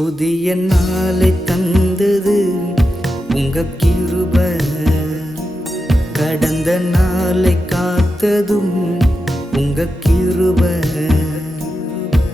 புதிய நாளை தந்தது உங்க கிருப. கடந்த நாளை காத்ததும் உங்க கிருப.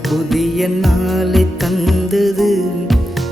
புதிய நாளை தந்தது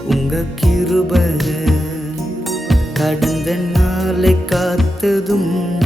உங்க கிருப. கடந்த நாளை காத்ததும்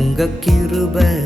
உங்க கிருப.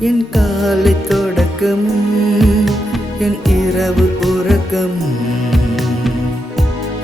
என் காலை தொடக்கமும் என் இரவு உறக்கமும்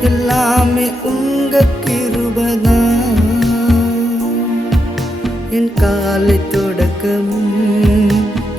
எல்லாமே உங்க கிருபதான். என் காலை தொடக்கம்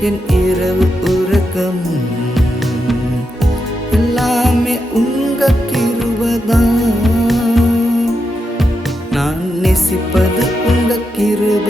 என் இரவு உறக்கம். எல்லாமே உங்க கிருபதான். நான் நேசிப்பது உங்க கிருப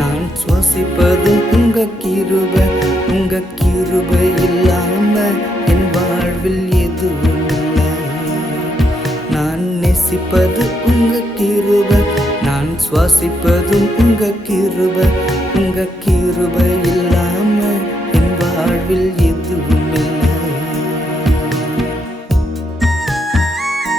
நான் சுவாசிப்பது உங்க கிருப. உங்க கிருப இல்லாம என் வாழ்வில் நேசிப்பது உங்க கிருப. நான் சுவாசிப்பதும் உங்க கிருப. உங்க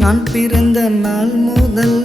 நான் பிறந்த நாள் முதல்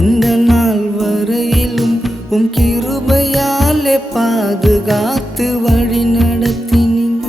இந்த நாள் வரையிலும் உம் கிருபையாலே பாதுகாத்து வழி நடத்தினீங்க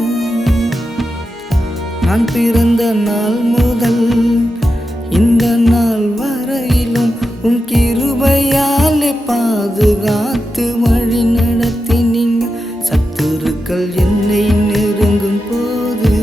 நான் பிறந்த நாள் முதல் இந்த நாள் வரையிலும் உம் கிருபையாலே பாதுகாத்து வழி நடத்தினீங்க சத்துருக்கள் என்னை நெருங்கும் போது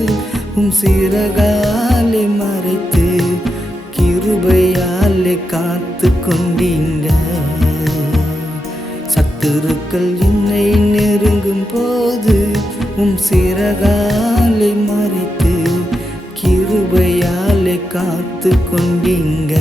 உம் சிறகா கிருபையாலே காத்து கொண்டீங்க. சத்துருக்கள் என்னை நெருங்கும் போது உம் சிறகாலே மறைத்து கிருபையாலே காத்து கொண்டீங்க.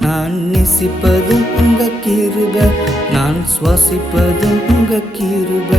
நான் நேசிப்பதும் உங்க கிருப நான் சுவாசிப்பதும் உங்க கிருப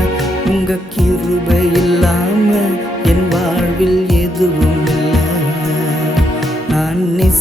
உங்க கிருப இல்லாம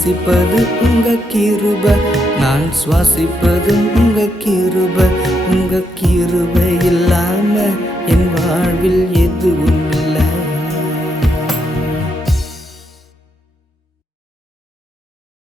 நேசிப்பது உங்க கிருப. நான் சுவாசிப்பது உங்க கிருப. உங்க கிருப இல்லாம என் வாழ்வில் எதுவும் இல்லை.